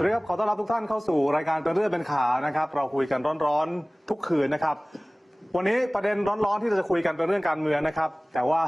สวัสดีครับ ขอต้อนรับทุกท่านเข้าสู่รายการเป็นเรื่องเป็นข่าวนะครับ เราคุยกันร้อนๆทุกคืนนะครับ วันนี้ประเด็นร้อนๆที่เราจะคุยกันเป็นเรื่องการเมืองนะครับ แต่ว่า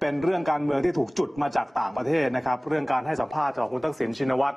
เป็นเรื่องการเมืองที่ถูกจุดมาจากต่างประเทศนะครับ เรื่องการให้สัมภาษณ์ของคุณทักษิณชินวัตร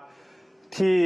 ที่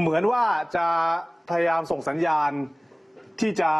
เหมือนว่าจะพยายามส่งสัญญาณที่จะ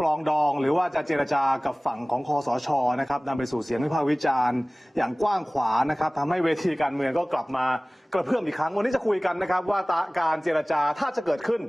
ปลองดองหรือว่าจะเจรจากับฝั่งของคอสชนะครับนำไปสู่เสียงวิพากษ์วิจารณ์ อย่างกว้างขวางนะครับทำให้เวทีการเมืองก็กลับมากระเพื่อมอีกครั้ง วันนี้จะคุยกันนะครับว่าการเจรจาถ้าจะเกิดขึ้น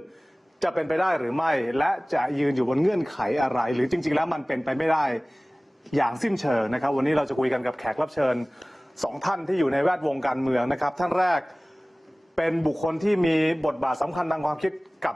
จะเป็นไปได้หรือไม่ และจะยืนอยู่บนเงื่อนไขอะไร หรือจริง ๆ แล้วมันเป็นไปไม่ได้อย่างสิ้นเชิงนะครับ วันนี้เราจะคุยกันกับแขกรับเชิญสองท่านที่อยู่ในแวดวงการเมืองนะครับ ท่านแรกเป็นบุคคลที่มีบทบาทสำคัญทางความคิดกับ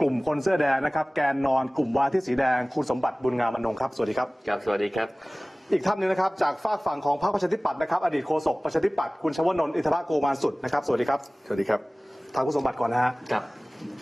กลุ่มคนเสื้อแดงนะครับ แกนนอนกลุ่มวาที่สีแดง คุณสมบัติบุญงามอนงครับสวัสดีครับครับสวัสดีครับ อีกท่านหนึงนะครับจากฝากฝั่งของพรรคประชาธิปัตย์นะครับอดีตโฆษกประชาธิปัตย์คุณชวนนท์อินทรโกมานสุดนะครับสวัสดีครับสวัสดีครับทางคุณสมบัติก่อนนะฮะครับ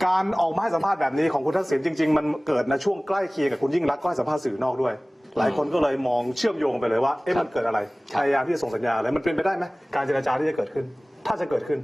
การออกมาให้สัมภาษณ์แบบนี้ของคุณทักษิณจริง ๆ มันเกิดในช่วงใกล้เคียงกับคุณยิ่งรักษณ์ก็ให้สัมภาษณ์สื่อนอกด้วย หลายคนก็เลยมองเชื่อมโยงไปเลยว่าเอ๊ะครับมันเกิดอะไรครับพยายามที่จะส่งสัญญาณอะไรมันเป็นไปได้ไหมการเจรจาที่จะเกิดขึ้น ถ้าจะเกิดขึ้น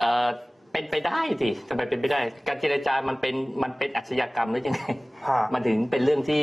เอ่อ เป็นไปได้สิทำไมเป็นไปได้ การเจรจามันเป็นมันเป็นอาชญากรรมหรือยังไงฮะ มันถึงเป็นเรื่องที่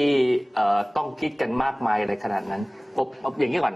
เอ่อต้องคิดกันมากมายอะไรขนาดนั้นผมเอาอย่างนี้ก่อน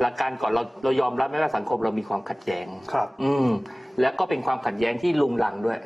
หลักการก่อนเราเรายอมรับไหมว่าสังคมเรามีความขัดแย้ง ครับ อืมแล้วก็เป็นความขัดแย้งที่ลุงลังด้วย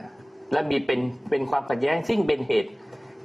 และมีเป็นเป็นความขัดแย้งซึ่งเป็นเหตุ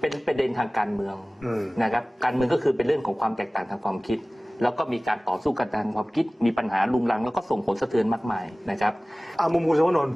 เป็นประเด็นทางการเมืองอืม นะครับการเมืองก็คือเป็นเรื่องของความแตกต่างทางความคิด แล้วก็มีการต่อสู้กันทางความคิด มีปัญหาลุงลังแล้วก็ส่งผลสะเทือนมากมายนะครับอามุมคุณชวนนท์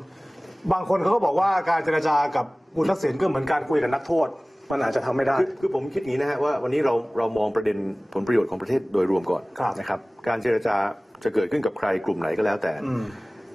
บางคนเขาก็บอกว่าการเจรจากับคุณทักษิณก็เหมือนการคุยกับนักโทษ มันอาจจะทำไม่ได้ คือคือผมคิดอย่างนี้นะฮะว่าวันนี้เราเรามองประเด็นผลประโยชน์ของประเทศโดยรวมก่อนครับ นะครับ การเจรจาจะเกิดขึ้นกับใครกลุ่มไหนก็แล้วแต่ อืม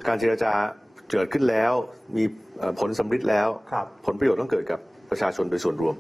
การเจรจาเกิดขึ้นแล้วมีเอ่อผลสำฤทธิ์แล้ว ครับ ผลประโยชน์ต้องเกิดกับประชาชนโดยส่วนรวม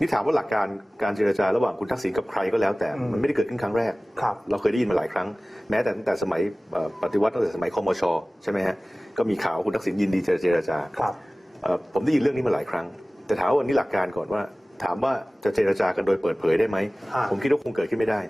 นี่ถามว่าหลักการการเจรจาระหว่างคุณทักษิณกับใครก็แล้วแต่อืมมันไม่ได้เกิดขึ้นครั้งแรก ครับ เราเคยได้ยินมาหลายครั้ง แม้แต่ตั้งแต่สมัยเอ่อปฏิวัติตั้งแต่สมัยคอมชใช่ไหมฮะก็มีข่าวคุณทักษิณยินดีจะเจรจาครับ เอ่อผมได้ยินเรื่องนี้มาหลายครั้ง แต่ถามว่าวันนี้หลักการก่อนว่า ถามว่าจะเจรจากันโดยเปิดเผยได้ไหมอ่า ผมคิดว่าคงเกิดขึ้นไม่ได้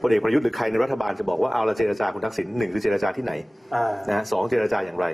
พลเอกประยุทธ์หรือใครในรัฐบาลจะบอกว่าเอาละเจรจาคุณทักษิณหนึ่งคือเจรจาที่ไหน อ่า นะฮะสองเจรจาอย่างไร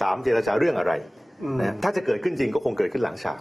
สามเจรจาเรื่องอะไรอืม นะฮะถ้าจะเกิดขึ้นจริงก็คงเกิดขึ้นหลังฉาก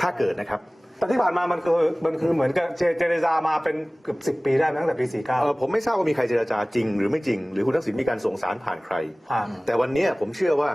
ถ้าเกิดนะครับ แต่ที่ผ่านมามันคือมันคือเหมือนกับเจเจรจามาเป็นเกือบสิบปีได้ไหมตั้งแต่ปีสี่เก้าเอ่อผมไม่ทราบว่ามีใครเจรจาจริงหรือไม่จริง หรือคุณทักษิณมีการส่งสารผ่านใครอ่าแต่วันนี้ผมเชื่อว่า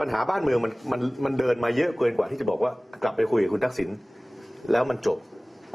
ปัญหาบ้านเมืองมันมันมันเดินมาเยอะเกินกว่าที่จะบอกว่ากลับไปคุยกับคุณทักษิณแล้วมันจบ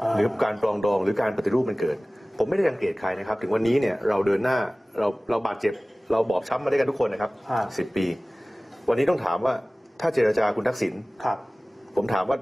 อ่า หรือการปรองดองหรือการปฏิรูปมันเกิด ผมไม่ได้รังเกียจใครนะครับ ถึงวันนี้เนี่ยเราเดินหน้าเราเราบาดเจ็บ เราบอบช้ำมาด้วยกันทุกคนนะครับอ่า สิบปี วันนี้ต้องถามว่าถ้าเจรจาคุณทักษิณ ครับ ผมถามว่า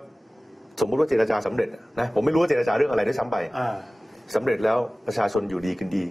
สมมุติว่าเจรจาสำเร็จนะผมไม่รู้ว่าเจรจาเรื่องอะไรด้วยซ้ำไปอ่าสำเร็จแล้วประชาชนอยู่ดีกินดี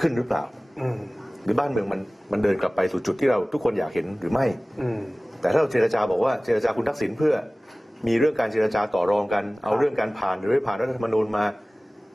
ขึ้นหรือเปล่าอืมหรือบ้านเมืองมันมันเดินกลับไปสู่จุดที่เราทุกคนอยากเห็นหรือไม่อืมแต่ถ้าเราเจรจาบอกว่าเจรจาคุณทักษิณเพื่อ มีเรื่องการเจรจาต่อรองกัน เอาเรื่องการผ่านหรือไม่ผ่านรัฐธรรมนูญมา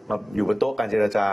มาอยู่บนโต๊ะการเจรจา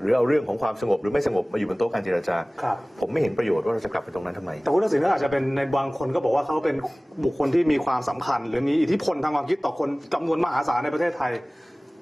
หรือเอาเรื่องของความสงบหรือไม่สงบมาอยู่บนโต๊ะการเจรจา ครับ ผมไม่เห็นประโยชน์ว่าเราจะกลับไปตรงนั้นทำไม แต่คุณทักษิณก็อาจจะเป็นในบางคนก็บอกว่าเขาเป็นบุคคลที่มีความสำคัญ หรือมีอิทธิพลทางความคิดต่อคนจำนวนมหาศาลในประเทศไทย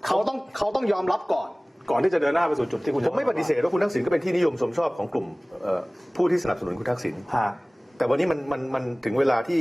เขาต้องเขาต้องยอมรับก่อน ก่อนที่จะเดินหน้าไปสู่จุดที่คุณผมไม่ปฏิเสธว่าคุณทักษิณก็เป็นที่นิยมชมชอบของกลุ่มเอ่อผู้ที่สนับสนุนคุณทักษิณฮะแต่วันนี้มันมันมันถึงเวลาที่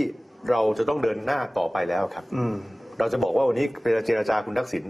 เราจะต้องเดินหน้าต่อไปแล้วครับ อืม เราจะบอกว่าวันนี้เจรจาคุณทักษิณ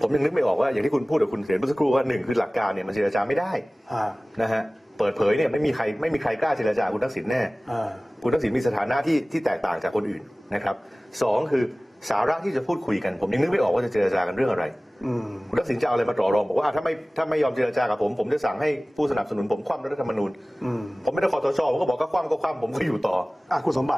ผมยังนึกไม่ออกว่าอย่างที่คุณพูดกับคุณเสียนเมื่อสักครู่ว่าหนึ่งคือหลักการเนี่ยมันเจรจาไม่ได้ฮะนะฮะเปิดเผยเนี่ยไม่มีใครไม่มีใครกล้าเจรจาคุณทักษิณแน่ อ่าคุณทักษิณมีสถานะที่ที่แตกต่างจากคนอื่นนะครับสองคือสาระที่จะพูดคุยกัน ผมยังนึกไม่ออกว่าจะเจรจากันเรื่องอะไร อืม คุณทักษิณจะเอาอะไรมาต่อรองบอกว่าอะถ้าไม่ถ้าไม่ยอมเจรจากับผม ผมจะสั่งให้ผู้สนับสนุนผมคว่ำรัฐธรรมนูญ อืม ผมไม่ได้คอตชผมก็บอกก็คว่ำก็คว่ำผมก็อยู่ต่อ อะคุณสมบั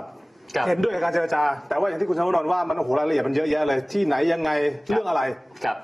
ติ ครับเห็นด้วยกับการเจรจา แต่ว่าอย่างที่คุณชวนนท์ว่ามันโอ้โหรายละเอียดมันเยอะแยะเลยที่ไหนยังไงเรื่องอะไร ครับ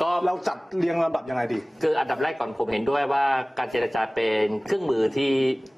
ก็เราจัดเรียงลำดับยังไงดี คืออันดับแรกก่อนผมเห็นด้วยว่าการเจรจาเป็นเครื่องมือที่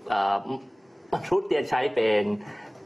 เอ่อมนุษย์เนี่ยใช้เป็น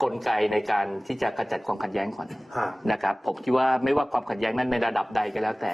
กลไกในการที่จะกระจัดความขัดแย้งก่อน ฮะ นะครับผมคิดว่าไม่ว่าความขัดแย้งนั้นในระดับใดก็แล้วแต่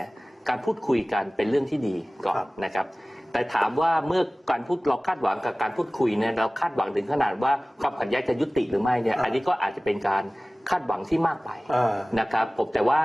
การพูดคุยกันเป็นเรื่องที่ดีก่อนครับ นะครับ แต่ถามว่าเมื่อการพูดเราคาดหวังกับการพูดคุยเนี่ยเราคาดหวังถึงขนาดว่าความขัดแย้งจะยุติหรือไม่เนี่ยอันนี้ก็อาจจะเป็นการคาดหวังที่มากไปอ่านะครับผมแต่ว่า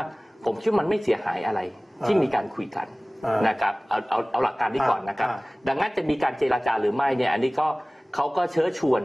ผมคิดว่ามันไม่เสียหายอะไรที่อ่ามีมีการคุยกันอ่านนะครับเอาเอาเอาหลักการนี้ก่อนนะครับอ่าดังนั้นจะมีการเจราจาหรือไม่เนี่ยอันนี้ก็เขาก็เชิญชวน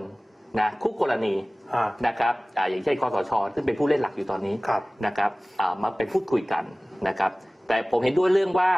นะคู่กรณีอ่านะครับอ่าอย่างเช่นคอสชซึ่งเป็นผู้เล่นหลักอยู่ตอนนี้ครับนะครับอ่ามาเป็นพูดคุยกันนะครับ แต่ผมเห็นด้วยเรื่องว่า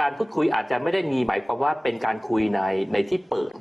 การพูดคุยอาจจะไม่ได้มีหมายความว่าเป็นการคุยในในที่เปิด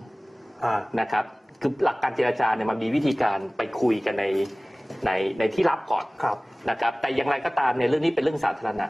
อ่านะครับ คือหลักการเจรจาเนี่ยมันมีวิธีการไปคุยกันในในในที่ลับก่อนครับนะครับ แต่อย่างไรก็ตามเนี่ยเรื่องนี้เป็นเรื่องสาธารณะ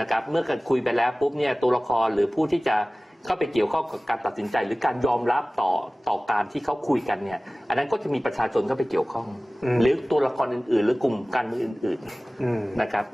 นะครับ เมื่อเกิดคุยไปแล้วปุ๊บเนี่ยตัวละครหรือผู้ที่จะเข้าไปเกี่ยวข้องกับการตัดสินใจ หรือการยอมรับต่อต่อการที่เขาคุยกันเนี่ย อันนั้นก็จะมีประชาชนเข้าไปเกี่ยวข้องอืมหรือตัวละครอื่นๆ หรือกลุ่มการเมืองอื่นอืมๆนะครับ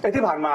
ไอ้ที่ผ่านมา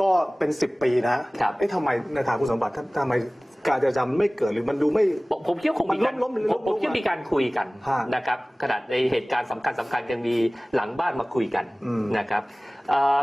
ก็เป็นสิบปีนะฮะครับ เอ๊ะทำไมในทางคุณสมบัติทำไมการเจรจามันไม่เกิดหรือมันดูไม่ ผมผมคิดว่าคงมีการมันล้มๆหรือผมผมคิดว่ามีการคุยกันฮะนะครับขนาดในเหตุการณ์สำคัญสำคัญกันมีหลังบ้านมาคุยกันอืม นะครับเอ่อ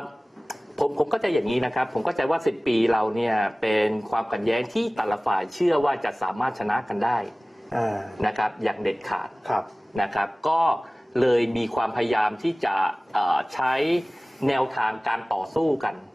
ผมผมก็จะอย่างนี้นะครับ ผมก็ใจว่า 10 ปีเราเนี่ยเป็นความขัดแย้งที่แต่ละฝ่ายเชื่อว่าจะสามารถชนะกันได้อ่านะครับ อย่างเด็ดขาด ครับ นะครับก็เลยมีความพยายามที่จะเอ่อใช้แนวทางการต่อสู้กันอ่า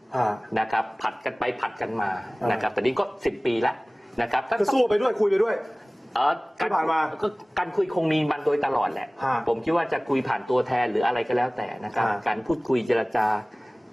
นะครับผัดกันไปผัดกันมาอ่านนะครับแต่นี้ก็ 10 ปีแล้วนะครับถ้าก็สู้ไปด้วยคุยไปด้วยเอ่อที่ผ่านมาก็การคุยคงมีมันโดยตลอดแหละฮะผมคิดว่าจะคุยผ่านตัวแทนหรืออะไรก็แล้วแต่นะครับฮะการพูดคุยเจรจา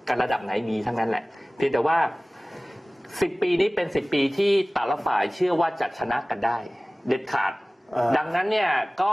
กันระดับไหนมีทั้งนั้นแหละ เพียงแต่ว่าสิบปีนี้เป็นสิบปีที่แต่ละฝ่ายเชื่อว่าจะชนะกันได้ เด็ดขาดเอ่อดังนั้นเนี่ยก็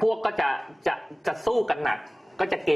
พวกก็จะจะจะสู้กันหนัก ก็จะเก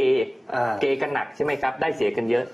อ่าเกกันหนักใช่ไหมครับ ได้เสียกันเยอะ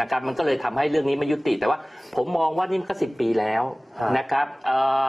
นะครับมันก็เลยทำให้เรื่องนี้ไม่ยุติ แต่ว่าผมมองว่านี่มันก็สิบปีแล้วฮะนะครับเอ่อ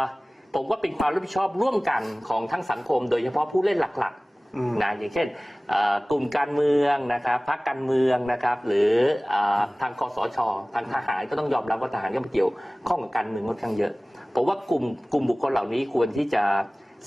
ผมว่าเป็นความรับผิดชอบร่วมกันของทั้งสังคม โดยเฉพาะผู้เล่นหลักอืมๆนะอย่างเช่นเอ่อกลุ่มการเมืองนะครับพรรคการเมืองนะครับ หรือเอ่อทางคอสชทางทหารก็ต้องยอมรับว่าทหารก็มาเกี่ยวข้องกับการเมืองค่อนข้างเยอะผมว่ากลุ่มกลุ่มบุคคลเหล่านี้ควรที่จะ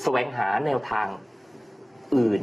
แสวงหาแนวทางอื่น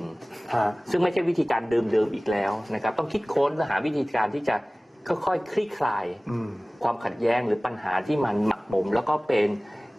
ฮะซึ่งไม่ใช่วิธีการเดิมๆอีกแล้วนะครับ ต้องคิดค้นและหาวิธีการที่จะ ค่อยๆคลี่คลายอืมความขัดแย้งหรือปัญหาที่มันหมักหมม แล้วก็เป็น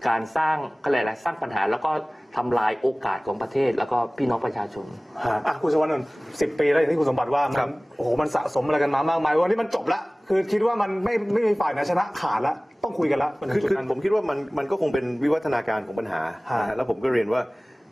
การสร้างก็เลยกอะไรสร้างปัญหาแล้วก็ทำลายโอกาสของประเทศ แล้วก็พี่น้องประชาชนฮะอะคุณสวรรค์สิบปีแล้วอย่างที่คุณสมบัติว่ามัครันบ โอ้โหมันสะสมอะไรกันมามากมายวันนี้มันจบละคือคิดว่ามันไม่ไม่มีฝ่ายไหนชนะขาดละต้องคุยกันละมันถึคืองจุดคือนั้น ผมคิดว่ามันมันก็คงเป็นวิวัฒนาการของปัญหาฮะนะฮะแล้วผมก็เรียนว่า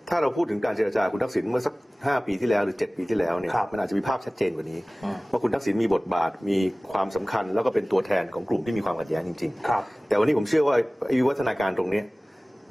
ถ้าเราพูดถึงการเจรจาคุณทักษิณเมื่อสัก 5 ปีที่แล้วหรือ 7 ปีที่แล้วเนี่ยครับมันอาจจะมีภาพชัดเจนกว่านี้อืมว่าคุณทักษิณมีบทบาทมีความสำคัญ แล้วก็เป็นตัวแทนของกลุ่มที่มีความขัดแย้งจริงครับๆแต่วันนี้ผมเชื่อว่าไอ้วิวัฒนาการตรงเนี้ย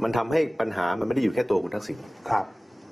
มันทำให้ปัญหามันไม่ได้อยู่แค่ตัวคุณทักษิณครับ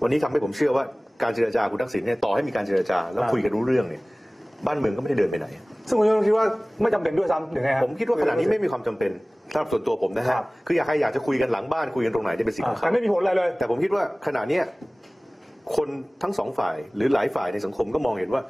วันนี้ทำให้ผมเชื่อว่าการเจรจาคุณทักษิณเนี่ยต่อให้มีการเจรจาแล้วครับคุยกันรู้เรื่องเนี่ยบ้านเมืองก็ไม่ได้เดินไปไหน ซึ่งคุณคิดว่าไม่จำเป็นด้วยซ้ำหรือไงฮะผมคิดว่าขณะนี้ไม่มีความจำเป็นสำหรับส่วนตัวผมนะฮะครับคืออยากใครอยากจะคุยกันหลังบ้านคุยกันตรงไหนได้เป็นสิ่งอ่าของแต่เขาไม่มีผลอะไรเลย แต่ผมคิดว่าขณะเนี้ย คนทั้งสองฝ่าย หรือหลายฝ่ายในสังคมก็มองเห็นว่า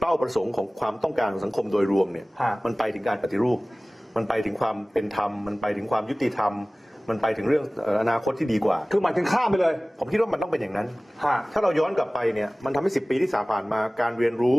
เป้าประสงค์ของความต้องการของสังคมโดยรวมเนี่ยฮะ มันไปถึงการปฏิรูป มันไปถึงความเป็นธรรม มันไปถึงความยุติธรรม มันไปถึงเรื่องเอ่ออนาคตที่ดีกว่า คือหมายถึงข้ามไปเลยผมคิดว่ามันต้องเป็นอย่างนั้น ฮะ ถ้าเราย้อนกลับไปเนี่ยมันทำให้สิปีที่สาผ่านมาการเรียนรู้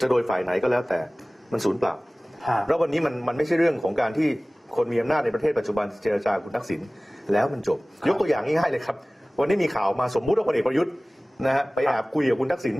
จะโดยฝ่ายไหนก็แล้วแต่มันสูญเปล่า ฮะ แล้ววันนี้มันมันไม่ใช่เรื่องของการที่คนมีอำนาจในประเทศปัจจุบันเจรจาคุณทักษิณแล้วมันจบครับยกตัวอย่างง่ายๆเลยครับ วันนี้มีข่าวมาสมมุติว่าพลเอกประยุทธ์ นะฮะไปแอบคุยกับคุณทักษิณ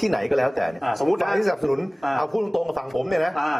ที่ไหนก็แล้วแต่เนี่ยอ่าสมมุตินะฝ่ายที่สนับสนุนอ่า เอาพูดตรงๆกับฝั่งผมเนี่ยนะอ่า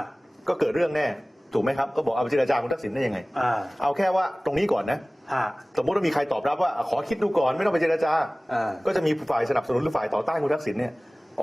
ก็เกิดเรื่องแน่ถูกไหมครับก็บอกเอาไปเจรจาคุณทักษิณได้ยังไง อ่าเอาแค่ว่าตรงนี้ก่อนนะ ฮะสมมติว่ามีใครตอบรับว่าอะขอคิดดูก่อนไม่ต้องไปเจรจา อ่า ก็จะมีฝ่ายสนับสนุนหรือฝ่ายต่อต้านคุณทักษิณเนี่ย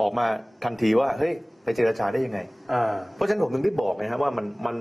ออกมาทันทีว่าเฮ้ยไปเจรจาได้ยังไง อ่า เพราะฉะนั้นผมถึงได้บอกนะครับว่ามันมัน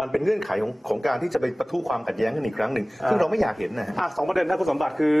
มันเป็นเงื่อนไขของของการที่จะไปประทุความขัดแย้งกันอีกครั้งหนึ่งอ่าซึ่งเราไม่อยากเห็นนะฮะ อะสองประเด็นถ้าคุณสมบัติคือ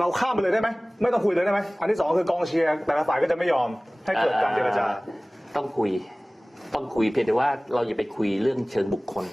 เราข้ามไปเลยได้ไหมไม่ต้องคุยเลยได้ไหมอันที่สองคือกองเชียร์แต่ละฝ่ายก็จะไม่ยอมให้เกิดการเจรจา ต้องคุย ต้องคุยเพียงแต่ว่าเราอย่าไปคุยเรื่องเชิงบุคคล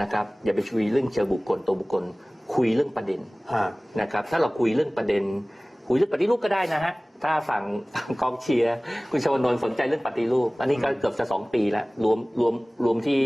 นะครับ อย่าไปคุยเรื่องเชิงบุคคลตัวบุคคล คุยเรื่องประเด็นฮะนะครับ ถ้าเราคุยเรื่องประเด็น คุยเรื่องปฏิรูปก็ได้นะฮะถ้าฝั่งฝั่งกองเชียร์คุณชวนนท์สนใจเรื่องปฏิรูป อันนี้ก็เกือบจะสองปีแล้วรวมรวมรวมที่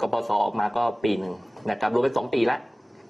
กปสออกมาก็ปีหนึ่งนะครับรวมเป็นสองปีแล้ว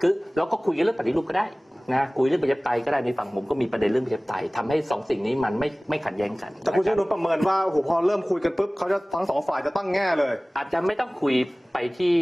คือเราก็คุยกันเรื่องปฏิรูปก็ได้นะคุยเรื่องประชาธิปไตยก็ได้ในฝั่งผมก็มีประเด็นเรื่องประชาธิปไตยทำให้สองสิ่งนี้มันไม่ไม่ขัดแย้งกันแต่คุณนะชรับวนนท์ประเมินว่าโอ้โหพอเริ่มคุยกันปุ๊บเขาจะทั้งสองฝ่ายจะตั้งแง่เลย อาจจะไม่ต้องคุยไปที่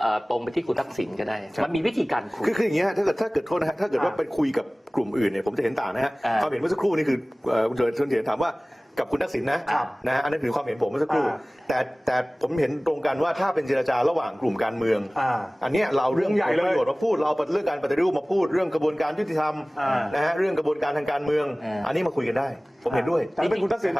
เอ่อตรงไปที่คุณทักษิณก็ได้ครับมันมีวิธีการคุยคือคืออย่างเงี้ยถ้าเกิดถ้าเกิดโทษนะฮะถ้าเกิดว่าอ่าไปคุยกับกลุ่มอื่นเนี่ยผมจะเห็นต่างนะฮะอ่าความเห็นเมื่อสักครู่นี่คือเอ่อคุณเถิดคุณเถียนถามว่า กับคุณทักษิณนะครับนะฮะอันนั้นคือความเห็นผมเมื่อสักครู่ อ่าแต่แต่ผมเห็นตรงกันว่าถ้าเป็นเจรจาระหว่างกลุ่มการเมืองอ่าอันเนี้ยเราเอาเรื่องเรื่องใหญ่ผลเลยประโยชน์มาพูดเราเอาเรื่องการปฏิรูปมาพูดเรื่องกระบวนการยุติธรรมอ่าน นะฮะเรื่องกระบวนการทางการเมือง อ่า อันนี้มาคุยกันได้ ผมเห็นด้วยแต่เป็นคุณทักษิณ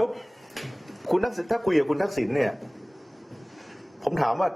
ปุ๊บ คุณทักษิณถ้าคุยกับคุณทักษิณเนี่ย ผมถามว่า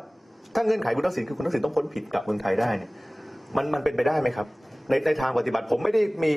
ถ้าเงื่อนไขคุณทักษิณคือคุณทักษิณต้องพ้นผิดกลับเมืองไทยได้เนี่ยมันมันเป็นไปได้ไหมครับ ในในทางปฏิบัติผมไม่ได้มี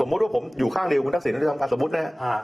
สมมติว่าผมอยู่ข้างเดียวคุณทักษิณด้วยทำการสมมตินะฮะอ่า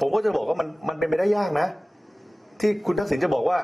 ผมก็จะบอกว่ามันมันเป็นไปได้ยากนะ ที่คุณทักษิณจะบอกว่า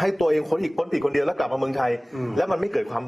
ให้ตัวเองพ้นผิดพ้นผิดคนเดียวแล้วกลับมาเมืองไทย อืมแล้วมันไม่เกิดความ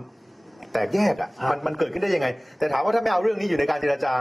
แตกแยกอะ ครับ มันมันเกิดขึ้นได้ยังไง แต่ถามว่าถ้าไม่เอาเรื่องนี้อยู่ในการเจรจา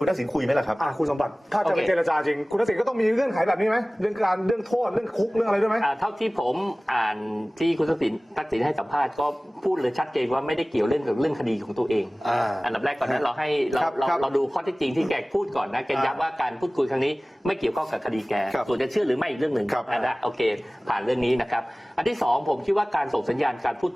คุณทักษิณคุยไหมล่ะครับ อ่าคุณสมบัติถ้าจะไปโอเค เจรจาจริง คุณทักษิณก็ต้องมีเงื่อนไขแบบนี้ไหมเรื่องการเรื่องโทษเรื่องคุกเรื่องอะไรด้วยไหม อ่าเท่าที่ผมอ่านที่คุณทักษิณทักษิณให้สัมภาษณ์ก็พูดเลยชัดเจนว่าไม่ได้เกี่ยวเรื่องกับเรื่องคดีของตัวเอง อ่าอันดับแรกก่อนนั้นเราให้เราครับเราครับเราดูข้อเท็จจริงที่แกพูดก่อนนะแกอ่าย้ำว่าการพูดคุยครั้งนี้ไม่เกี่ยวข้องกับคดีแกครับส่วนจะเชื่อหรือไม่อีกเรื่องหนึ่งครับอะนะโอเค ผ่านเรื่องนี้นะครับ อันที่สองผมคิดว่าการส่งสัญญาณการพูด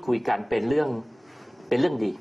คุยกันเป็นเรื่องเป็นเรื่องดี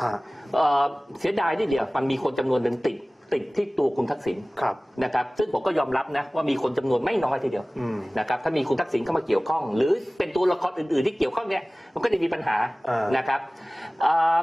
อ่า เอ่อเสียดายนิดเดียวมันมีคนจำนวนหนึ่งติด ติดที่ตัวคุณทักษิณครับนะครับซึ่งผมก็ยอมรับนะว่ามีคนจำนวนไม่น้อยทีเดียวอืมนะครับถ้ามีคุณทักษิณเข้ามาเกี่ยวข้อง หรือเป็นตัวละครอื่น ๆ ที่เกี่ยวข้องเนี่ยมันก็จะมีปัญหาอ่านนะครับเอ่อ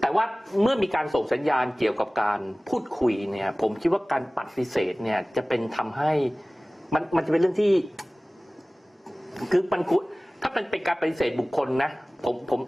แต่ว่าเมื่อมีการส่งสัญญาณเกี่ยวกับการพูดคุยเนี่ย ผมคิดว่าการปฏิเสธเนี่ยจะเป็นทำให้มันมันจะเป็นเรื่องที่ คือมันควรถ้ามันเป็นการปฏิเสธบุคคลนะผมผม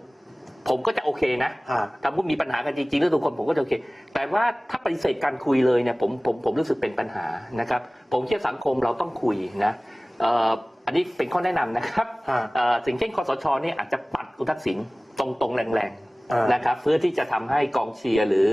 ผมก็จะโอเคนะอ่าถ้าพูดมีปัญหากันจริงๆแล้วทุกคนผมก็จะโอเค แต่ว่าถ้าปฏิเสธการคุยเลยเนี่ยผมผมผมรู้สึกเป็นปัญหานะครับ ผมเชื่อสังคมเราต้องคุยนะเอ่ออันนี้เป็นข้อแนะนำนะครับอ่าเอ่อสิ่งเช่นคอสชเนี่ยอาจจะปัดคุณทักษิณตรงๆแรงอ่าๆนะครับ เพื่อที่จะทำให้กองเชียร์หรือ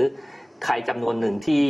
ใครจำนวนหนึ่งที่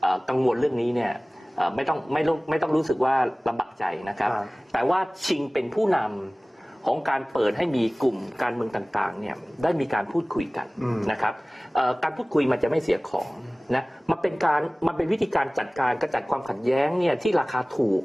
เอ่อกังวลเรื่องนี้เนี่ยเอ่อไม่ต้องไม่ต้องไม่ต้องรู้สึกว่าลำบากใจนะครับอ่าแต่ว่าชิงเป็นผู้นำ ของการเปิดให้มีกลุ่มการเมืองต่างๆเนี่ยได้มีการพูดคุยกันอืมนะครับเอ่อการพูดคุยมันจะไม่เสียของนะมันเป็นการมันเป็นวิธีการจัดการกระจัดความขัดแย้งเนี่ยที่ราคาถูก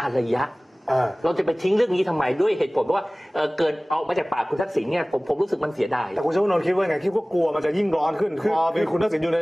อารยะอ่าเราจะไปทิ้งเรื่องนี้ทำไมด้วยเหตุผลว่าเอ่อเกิดเอามาจากปากคุณทักษิณเนี่ยผมผมรู้สึกมันเสียดายแต่คุณชวนนท์คิดว่าไงคิดว่ากลัวมันจะยิ่งร้อนขึ้นพอมีคุณทักษิณอยู่ใน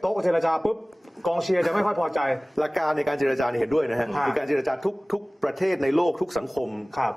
โต๊ะเจรจาปุ๊บกองเชียร์จะไม่ค่อยพอใจหลักการในการเจรจาเนี่ยเห็นด้วยนะฮะครับคือการเจรจาทุกทุกประเทศในโลกทุกสังคมครับ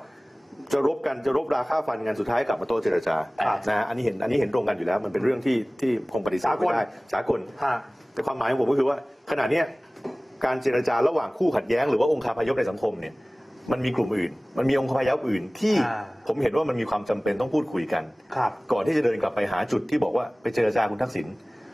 จะรบกันจะรบราค่าฟันกันสุดท้ายกลับมาโต๊ะเจรจาครับนะฮะอันนี้เห็นอันนี้เห็นตรงกันอยู่แล้ว มันเป็นเรื่องที่ที่คงปฏิเสธสากลไม่ได้สากลฮะแต่ความหมายของผมก็คือว่าขณะเนี้ยการเจรจาระหว่างคู่ขัดแย้งหรือว่าองค์คาพยพในสังคมเนี่ยมันมีกลุ่มอื่น มันมีองค์คาพยพอื่นที่อ่าผมเห็นว่ามันมีความจำเป็นต้องพูดคุยกันครับก่อนที่จะเดินกลับไปหาจุดที่บอกว่าไปเจรจาคุณทักษิณ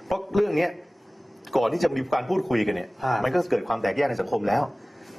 เพราะเรื่องเนี้ยก่อนที่จะมีการพูดคุยกันเนี่ยอ่ามัมันก็เกิดความแตกแยกในสังคมแล้ว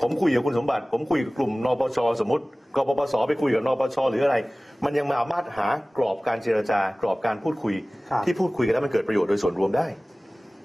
ผมคุยกับคุณสมบัติ ผมคุยกับกลุ่มนปชสมมติ กปปสไปคุยกับนปชหรืออะไร มันยังมาสามารถหากรอบการเจรจากรอบการพูดคุย ครับ ที่พูดคุยกันแล้วมันเกิดประโยชน์โดยส่วนรวมได้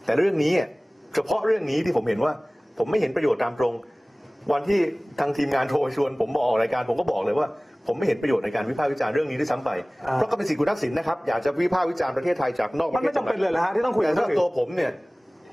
แต่เรื่องนี้อะเฉพาะเรื่องนี้ที่ผมเห็นว่า ผมไม่เห็นประโยชน์ตามตรง วันที่ทางทีมงานโทรชวน ผมมาออกรายการผมก็บอกเลยว่า ผมไม่เห็นประโยชน์ในการวิพากษ์วิจารณ์เรื่องนี้ด้วยซ้ำไปอ่า เพราะก็เป็นสิทธิคุณทักษิณนะครับอยากจะวิพากษ์วิจารณ์ประเทศไทยจากนอกปมันระเทศไม่จำเป็นเลยเหรอฮะที่ต้องคุยแต่กับคุณทัถ้ากษิณตัวผมเนี่ย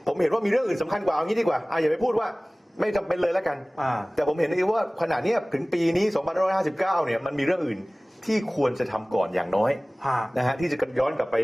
ผมเห็นว่ามีเรื่องอื่นสำคัญกว่าเอางี้ดีกว่าอะอย่าไปพูดว่า ไม่จำเป็นเลยแล้วกัน อ่า แต่ผมเห็นเองว่าขณะเนี้ยถึงปีนี้ 2559 เนี่ยมันมีเรื่องอื่นที่ควรจะทำก่อนอย่างน้อยฮะนะฮะที่จะย้อนกลับไป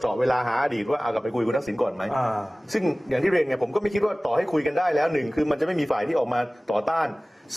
เจาะเวลาหาอดีตว่าเอากลับไปคุยกับคุณทักษิณก่อนไหม อ่า ซึ่งอย่างที่เรียนไงผมก็ไม่คิดว่าต่อให้คุยกันได้แล้วหนึ่งคือมันจะไม่มีฝ่ายที่ออกมาต่อต้าน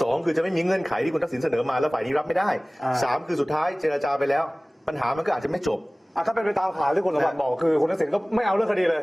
สองคือจะไม่มีเงื่อนไขที่คุณทักษิณเสนอมาแล้วฝ่ายนี้รับไม่ได้อ่า สามคือสุดท้ายเจรจาไปแล้ว ปัญหามันก็อาจจะไม่จบ อะถ้าเป็นไปตามข่าวที่คุณสมบัติบอกคือคุณทักษิณก็ไม่เอาเรื่องคดีเลย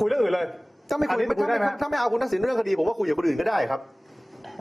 คุยเรื่องอื่นเลย ถ้าไม่คุยอันนี้คุยได้ไหม ถ้าไม่เอาคุณทักษิณเรื่องคดีผมว่าคุยกับคนอื่นก็ได้ครับ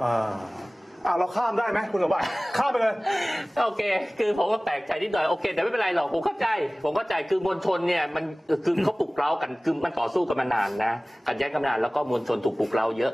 อ่า อ่าเราข้ามได้ไหมคุณสมบัติข้ามไปเลย โอเค คือผมก็แปลกใจนิดหน่อยโอเค แต่ไม่เป็นไรหรอกผมเข้าใจ ผมเข้าใจคือมวลชนเนี่ยมันคือเขาปลุกเร้ากันคือมันต่อสู้กันมานานนะขัดแย้งกันมานานแล้วก็มวลชนถูกปลุกเร้าเยอะ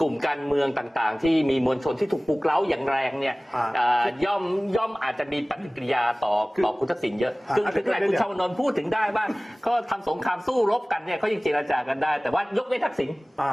กลุ่มการเมืองต่างๆ ที่มีมวลชนที่ถูกปลุกเร้าอย่างแรงเนี่ยอ่าเอ่อย่อมย่อมอาจจะมีปฏิกิริยาต่อต่อคุณทักษิณเยอะอ่าคืออันนี้ถึงขนาดเดี๋ยวคุณชาวนนท์พูดถึงได้ว่าเขาทำสงครามสู้รบกันเนี่ยเขายังเจรจากันได้ แต่ว่ายกเว้นทักษิณ อ่า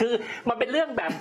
คือมันเป็นเรื่องแบบ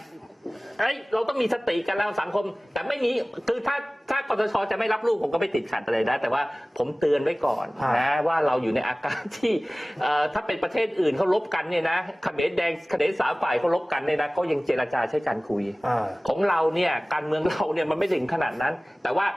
เอ้ยเราต้องมีสติกันแล้วสังคม แต่ไม่มีคือถ้าถ้ากสชจะไม่รับลูกผมก็ไม่ติดขัดอะไรนะ แต่ว่าผมเตือนไว้ก่อนฮะนะว่าเราอยู่ในอาการที่เอ่อถ้าเป็นประเทศอื่นเขาลบกันเนี่ยนะเขมรแดงเขมรสามฝ่ายเขาลบกันเนี่ยนะเขายังเจรจาใช้การคุยอ่าของเราเนี่ยการเมืองเราเนี่ยมันไม่ถึงขนาดนั้น แต่ว่า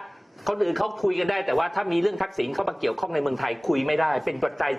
คนอื่นเขาคุยกันได้ แต่ว่าถ้ามีเรื่องทักษิณเข้ามาเกี่ยวข้องในเมืองไทยคุยไม่ได้ เป็นปัจจัย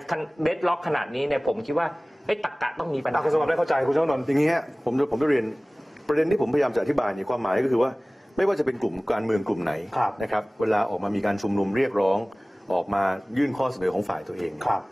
เด็ดล็อกขนาดนี้เนี่ยผมคิดว่าไอ้ยตักกะต้องมีปัญอะหาคุณสมบัติได้เข้าใจคุณชวนนท์อย่างนี้ฮะผมจะผมจะเรียน ประเด็นที่ผมพยายามจะอธิบายในความหมายก็คือว่า ไม่ว่าจะเป็นกลุ่มการเมืองกลุ่มไหนครับนะครับเวลาออกมามีการชุมนุมเรียกร้อง ออกมายื่นข้อเสนอของฝ่ายตัวเองครับ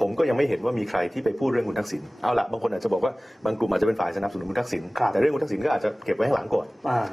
ผมก็ยังไม่เห็นว่ามีใครที่ไปพูดเรื่องคุณทักษิณเอาละบางคนอาจจะบอกว่าบางกลุ่มอาจจะเป็นฝ่ายสนับสนุนคุณทักษิณครับแต่เรื่องคุณทักษิณก็อาจจะเก็บไว้ข้างหลังก่อน อ่า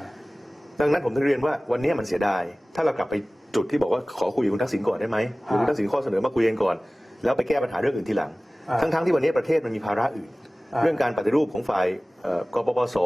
ดังนั้นผมถึงเรียนว่าวันนี้มันเสียดาย ถ้าเรากลับไปจุดที่บอกว่าขอคุยกับคุณทักษิณก่อนได้ไหมหรือคุณทักษิณข้อเสนอมาคุยกันก่อน แล้วไปแก้ปัญหาเรื่องอื่นทีหลัง อ่าทั้งๆที่วันนี้ประเทศมันมีภาระอื่น อ่า เรื่องการปฏิรูปของฝ่ายเอ่อกปปส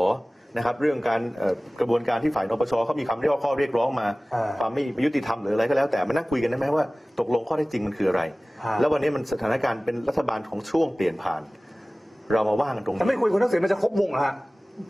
นะครับเรื่องการเอ่อกระบวนการที่ฝ่ายนปชเขามีคำเรียกว่าข้อเรียกร้องมาอ่าความไม่ยุติธรรมหรืออะไรก็แล้วแต่มานั่งคุยกันได้ไหมว่าตกลงข้อเท็จจริงมันคืออะไรอ่าแล้ววันนี้มันสถานการณ์เป็นรัฐบาลของช่วงเปลี่ยนผ่าน เรามาว่ากันตรงแต่นี้ไม่คุยคุณทักษิณมันจะครบวงเหรอฮะ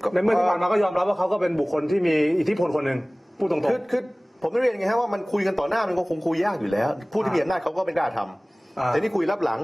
ก็ในเมื่อที่ผ่านมาก็ยอมรับว่าเขาก็เป็นบุคคลที่มีอิทธิพลคนหนึ่งพูดตรงคือคือผมต้องเรียนไงฮะว่ามันคุยกันต่อหน้ามันก็คงคุยยากอยู่แล้ว ผู้ที่มีอำนาจเขาก็ไม่กล้าทอ่าำแต่นี่คุยรับหลัง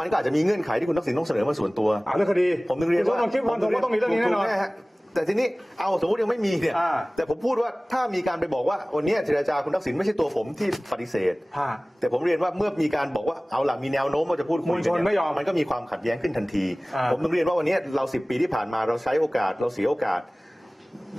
มันก็อาจจะมีเงื่อนไขที่คุณทักษิณต้องเสนอมาส่วนตัวๆอ่าเรื่องคดี ผมถึงเรียนคุณว่าสมคิดว่าผมว่าต้องมีเรื่องนี้แน่นอนถูกฮะ แต่ทีนี้เอาสมมติยังไม่มีเนี่ยอ่า แต่ผมพูดว่าถ้ามีการไปบอกว่าวันนี้เจรจาคุณทักษิณไม่ใช่ตัวผมที่ปฏิเสธฮะแต่ผมเรียนว่าเมื่อมีการบอกว่าเอาล่ะมีแนวโน้มว่าจะพูดคุยมวลชนกัเยไม่ยอมมันก็มีความขัดแย้งขึ้นทันที อ่าผมต้องเรียนว่าวันนี้เราสิปีที่ผ่านมาเราใช้โอกาสเราเสียโอกาส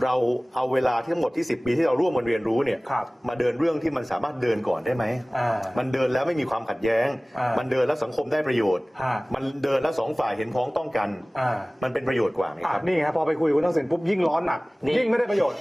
เราเอาเวลาที่ทั้งหมดที่ 10 ปีที่เราร่วมกันเรียนรู้เนี่ยครับมาเดินเรื่องที่มันสามารถเดินก่อนได้ไหม อ่า มันเดินแล้วไม่มีความขัดแย้ง อ่ามัมันเดินแล้วสังคมได้ประโยชน์ ฮะ มันเดินแล้วสองฝ่ายเห็นพ้องต้องกัน อ่ามันเป็นประโยชน์กว่าไงอ่าครับ นี่ครับพอไปคุยกับคุณทักษิณปุ๊บยิ่งร้อนหนัก นี่ ยิ่งไม่ได้ประโยชน์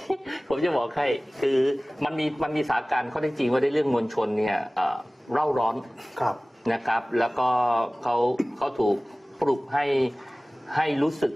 ผมจะบอกให้คือมันมีมันมีสถานการณ์ข้อเท็จจริงว่าในเรื่องมวลชนเนี่ยเอ่อเร่าร้อนครับ นะครับ แล้วก็เขาเขาถูกปลุกให้ให้รู้สึก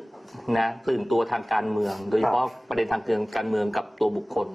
นะตื่นตัวทางการเมือง โดยเฉพาะประเด็นทางการเมืองกับตัวบุคคล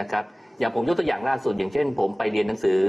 นะครับอย่างผมยกตัวอย่างล่าสุดอย่างเช่น ผมไปเรียนหนังสือ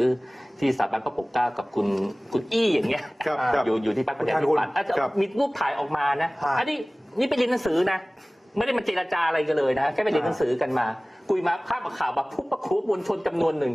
ที่สถาบันพระปกเกล้ากับคุณคุณอี้อย่างเงี้ยครับอ่าครับอยู่อยู่ที่พรรคประชาธิปัตย์อาจจะครับมีรูปถ่ายออกมานะฮะอันนี้นี่ไปเรียนหนังสือนะไม่ได้มาเจรจาอะไรกันเลยนะแค่ไปเรียนหนังสือกันมา คุยมาภาพข่าวมาทุบประคุมวลชนจำนวนหนึ่ง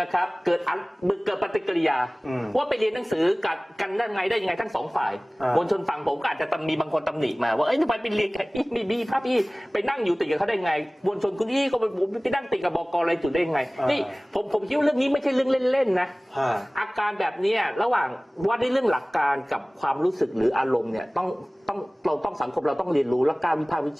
นะครับ เกิดอันเกิดปฏิกิริยา อืมว่าไปเรียนหนังสือกันกันได้ไงได้ยังไงทั้งสองฝ่ายอ่ามวลชนฝั่งผมก็อาจจะตำมีบางคนตำหนิมาว่าเอ้ยทำไมไปเรียนกับอีมีบีภาพอีไปนั่งอยู่ติดกับเขาได้ไงมวลชนคุณอีก็ไปไปนั่งติดกับบกอะไรจุดได้ยังไงนี่ผมผมคิดว่าเรื่องนี้ไม่ใช่เรื่องเล่นๆนะ ฮะ อาการแบบเนี้ยระหว่างว่าในเรื่องหลักการกับความรู้สึกหรืออารมณ์เนี่ยต้องต้องเราต้องสังคมเราต้องเรียนรู้และกล้าวิพากษ์วิ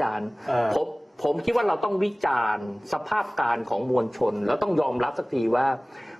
จารณ์เออผม ผมคิดว่าเราต้องวิจารณ์สภาพการของมวลชน แล้วต้องยอมรับสักทีว่า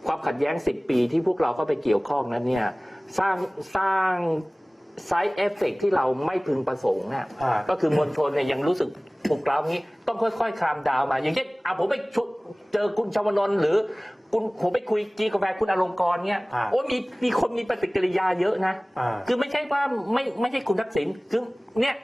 ความขัดแย้ง 10 ปีที่พวกเราเข้าไปเกี่ยวข้องนั้นเนี่ยสร้างสร้างไซ d ์เอฟเฟกที่เราไม่พึงประสงค์น่ะอ่าก็คือมวลชนเนี่ยยังรู้สึกปลุกเร้างี้ต้องค่อยๆคลามดาวน์มา อย่างเช่นอะผมไปชุเจอคุณชวนนท์หรือคุณผมไปคุยกินกาแฟคุณอลงกรณ์เนี่ยอ่าโอ้ยมีมีคนมีปฏิกิริยาเยอะนะอ่าคือไม่ใช่ว่าไม่ไม่ใช่คุณทักษิณคือเนี่ย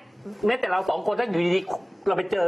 แม้แต่เราสองคนถ้าอยู่ดีๆเราไปเจอ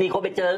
มีคนไปเจอ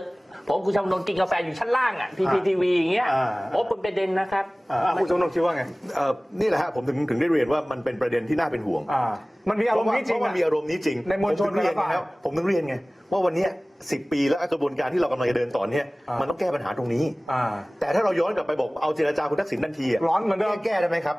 ผมคุณชวนนท์กินกาแฟอยู่ชั้นล่างอะพีพีทีวีอย่างเงี้ยอ่า โอ้เป็นประเด็นนะครับ อ่าคุณสมนคิดว่าไงเอ่อนี่แหละฮะผมถึงถึงได้เรียนว่ามันเป็นประเด็นที่น่าเป็นห่วงอ่า มันมีอารมณ์นี้จริงเพาะมันมีอะ อารมณ์นี้จริงในมวลชนผถึงเรียนแต่ละฝ่ายไงครับผมถึงเรียนไงว่าวันเนี้สิปีแล้วกระบวนการที่เรากำลังจะเดินต่อเนี่ยอ่ามั มันต้องแก้ปัญหาตรงนี้ อ่า แต่ถ้าเราย้อนกลับไปบอกเอาเจรจาคุณทักษิณทันทีะร้อนเหมือนเดิม แก้ได้ไหมครับ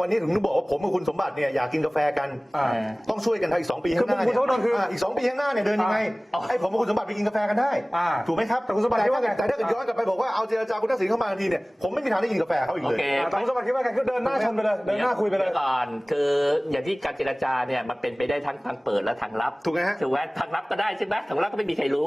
วันนี้ถึงต้องบอกว่าผมกับคุณสมบัติเนี่ยอยากกินกาแฟกัน อ่า ต้องช่วยกันทำอีกสองปีข้างหน้าคือคุณเนี่ยสมบัติคืออ่าอีกสองปีข้างหน้าเนี่ยเดินยังไงอ่าให้ผมกับคุณสมบัติไปกินกาแฟกันได้อ่าถูกไหมครับแต่คุณสมบัติคิดว่าไง แต่ถ้าเกิดย้อนกลับไปบอกว่าเอาเจรจาคุณทักษิณเข้ามาทันทีเนี่ยผมไม่มีทางได้กินกาแฟเขาอีกโอเลยเค อ่าแต่คุณสมบัติคิดว่าไงคือเดินหน้าชนไปเลยเดินหน้าคุยไปเลย ดี๋วก่อนคืออย่างที่การเจรจาเนี่ยมันเป็นไปได้ทั้งทางเปิดและทางลับถูกไหมฮะ ถูกไหมทางลับก็ได้ใช่ไหมทางลับก็ไม่มีใครรู้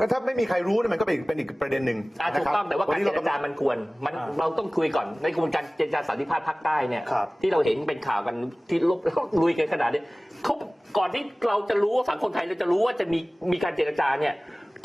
ก็ถ้าไม่มีใครรู้เนี่ยมันก็เป็นเป็นอีกประเด็นหนึ่งอะถูกนะครับต้องแต่ว่าวัการนี้เจเรารกำจาลัง มันควรมันอ่าเราต้องคุยก่อนในกระบวนการเจรจาสันติภาพภาคใต้เนี่ยครับ ที่เราเห็นเป็นข่าวกันที่ลบลุยกันขนาดนี้เขาก่อนที่เราจะรู้ว่าสังคมไทยเราจะรู้ว่าจะมีมีการเจรจาเนี่ย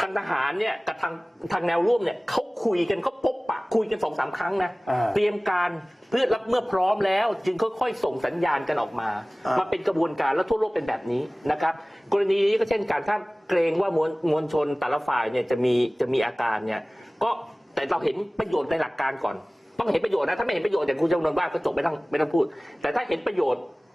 ทางทหารเนี่ยกับทางทางแนวร่วมเนี่ยเขาคุยกันเขาพบปะคุยกันสองสามครั้งนะอ่าเตรียมการเพื่อรับเมื่อพร้อมแล้ว จึงค่อยๆ ส่งสัญญาณกันออกมา อ่ามาเป็นกระบวนการแล้วทั่วโลกเป็นแบบนี้นะครับ กรณีนี้ก็เช่นกันถ้าเกรงว่ามวลมวลชนแต่ละฝ่ายเนี่ยจะมีจะมีอาการเนี่ยก็แต่เราเห็นประโยชน์ในหลักการก่อน ต้องเห็นประโยชน์นะถ้าไม่เห็นประโยชน์อย่างคุณจำนวนว่าก็จบไม่ต้องไม่ต้องพูด แต่ถ้าเห็นประโยชน์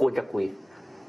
ควรจะคุย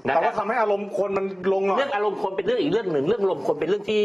นะแต่ครัว่าบทำให้อารมณ์คนมันลงหน่อย เรื่องอารมณ์คนเป็นเรื่องอีกเรื่องหนึ่งเรื่องอารมณ์คนเป็นเรื่องที่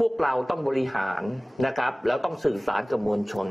พวกเราต้องบริหารนะครับ แล้วต้องสื่อสารกับมวลชน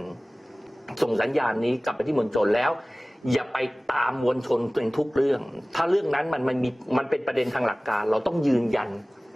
ส่งสัญญาณนี้กลับไปที่มวลชนแล้ว อย่าไปตามมวลชนในทุกเรื่อง ถ้าเรื่องนั้นมันมันมีมันเป็นประเด็นทางหลักการ เราต้องยืนยัน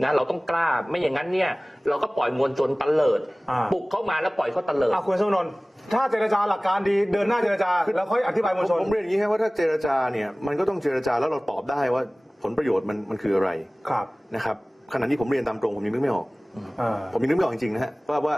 นะเราต้องกล้าไม่อย่างนั้นเนี่ย เราก็ปล่อยมวลชนตะเลิดอ่า ปลุกเข้ามาแล้วปล่อยเขาตะเลิด อะคุณสมนนท์ถ้าเจรจาหลักการดีเดินหน้าเจรจาแล้วค่อยอธิบายมวลชน ผมเรียนอย่างนี้ครับว่าถ้าเจรจาเนี่ยมันก็ต้องเจรจาแล้วเราตอบได้ว่าผลประโยชน์มันมันคืออะไรครับนะครับขณะนี้ผมเรียนตามตรงผมยังนึกไม่ออก อ่าผมยังนึกไม่ออกจริงๆนะฮะว่าว่า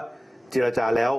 เจรจาแล้ว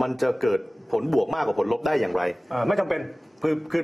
มันจะเกิด ผลบวกมากกว่าผลลบได้อย่างไร อ่าไม่จำเป็น คือคือ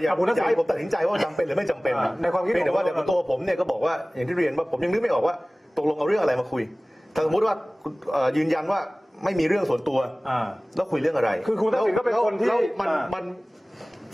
อย่าอะคุณทักษิณอย่าให้ผมตัดสินใจว่าจำเป็นหรือไม่จำเป็นอ่าในความคิดเพียงแต่ว่าของแต่ตัวผมเนี่ยก็บอกว่าอย่างที่เรียนว่าผมยังนึกไม่ออกว่าตกลงเอาเรื่องอะไรมาคุยถ้าสมมติว่าคุณเอ่อยืนยันว่าไม่มีเรื่องส่วนตัว อ่า แล้วคุยเรื่องอะไรคือคุณทักษิณก็เป็นแล้วคนที่แล้วมันอ่ามั มัน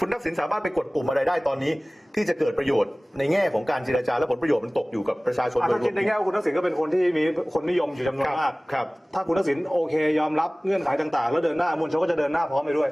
คุณทักษิณสามารถไปกดปุ่มอะไรได้ตอนนี้ ที่จะเกิดประโยชน์ในแง่ของการเจรจาและผลประโยชน์มันตกอยู่กับประชาชนอะโดยถ้ารวคิดมในแง่ว่าคุณทักษิณก็เป็นคนที่มีคนนิยมอยู่จำนวนครับมากครับถ้าคุณทักษิณโอเค ยอมรับเงื่อนไขต่างๆ แล้วเดินหน้ามวลชนก็จะเดินหน้าพร้อมไปด้วย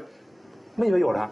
ไม่มีประโยชน์ฮะ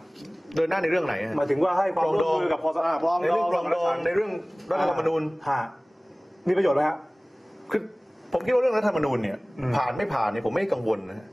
เดินหน้าในเรื่องไหนฮะหมายถึงว่าให้ความปรองดร่อวงมมือกับพอสอาปรองในเรื่องปรองดองในเรื่องรัฐธรรมนูญฮะมีประโยชน์ไหมฮะคือผมคิดว่าเรื่องรัฐธรรมนูญเนี่ยอืมผ่านไม่ผ่านเนี่ยผมไม่กังวลนะฮะอืม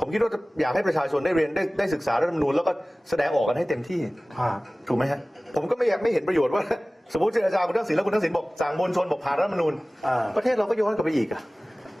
ผมคิดว่าจะอยากให้ประชาชนได้เรียนได้ได้ศึกษารัฐธรรมนูญแล้วก็แสดงออกกันให้เต็มที่ฮะถูกไหมฮะผมก็ไม่อยากไม่เห็นประโยชน์ว่า สมมติเจรจาคุณทักษิณแล้วคุณทักษิณบอกสั่งมวลชนบอกผ่านรัฐธรรมนูญอ่าประเทศเราก็ย้อนกลับไปอีกอะ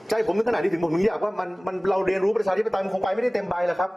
ใจผมถึงขนาดที่ถึงผมถึงอยากว่ามันมันเราเรียนรู้ประชาธิปไตยมันคงไปไม่ได้เต็มใบแล้วครับ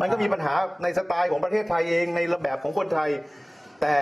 มันก็มีปัญหาในสไตล์ของประเทศไทยเองในระแบบของคนไทย แต่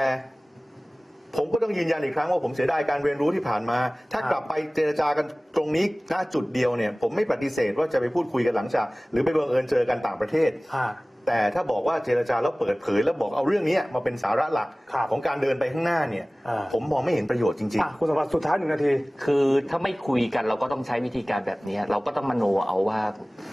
ผมก็ต้องยืนยันอีกครั้งว่าผมเสียดายการเรียนรู้ที่ผ่านมา ถ้ากลับไปเจรจากันตรงนี้ณจุดเดียวเนี่ย ผมไม่ปฏิเสธว่าจะไปพูดคุยกันหลังจาก หรือไปบังเอิญเจอกันต่างประเทศฮะแต่ถ้าบอกว่าเจรจาแล้วเปิดเผยแล้วบอกเอาเรื่องนี้มาเป็นสาระหลักครับของการเดินไปข้างหน้าเนี่ยอ่าผมมองไม่เห็นประโยชน์จริงอะคุณสมบัติสุดท้ายหนึ่งนาที คือถ้าไม่คุยกันเราก็ต้องใช้วิธีการแบบนี้ เราก็ต้องมโนเอาว่า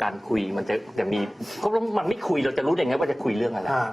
การคุยมันจะจะมีก็มันไม่คุยเราจะรู้ได้ไงว่าจะคุยเรื่องอะไรอ่า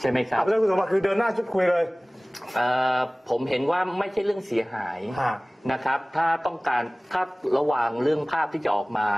ใช่ไหมครัอะบเพราะฉะนั้นคุณสมบัติคือเดินหน้าชุดคุยเลย เอ่อผมเห็นว่าไม่ใช่เรื่องเสียหายฮะ นะครับ ถ้าต้องการถ้าระหว่างเรื่องภาพที่จะออกมา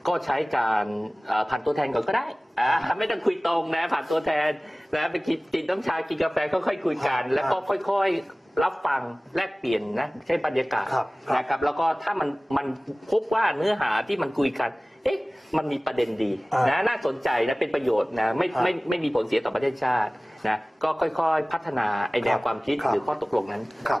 ก็ใช้การเอ่อผ่านตัวแทนก่อนก็ได้อ่าไม่ต้องคุยตรงนะผ่านตัวแทนนะไปกินกินน้ำชากินกาแฟค่อยๆคุยกัน ครับแล้วก็ค่อยๆรับฟังแลกเปลี่ยนนะใช้บรรยากาศครับครับ นะครับ แล้วก็ถ้ามันมันพบว่าเนื้อหาที่มันคุยกัน เอ๊ะมันมีประเด็นดีอ่านนะน่าสนใจนะเป็นประโยชน์นะไม่ครับไม่ไม่มีผลเสียต่อประเทศชาติ นะก็ค่อยๆ พัฒนาไอแนครัวบความคิดครับ หรือข้อตกลงนั้นครับ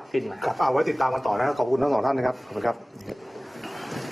ขึ้นมา ครับเอาไว้ติดตามกันต่อนะครับขอบคุณทั้งสองท่านนะครับขอบคุณครับ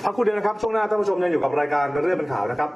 พักครู่เดียวนะครับช่วงหน้าท่านผู้ชมยังอยู่กับรายการเป็นเรื่องเป็นข่าวนะครับ